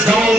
girls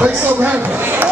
make something happen.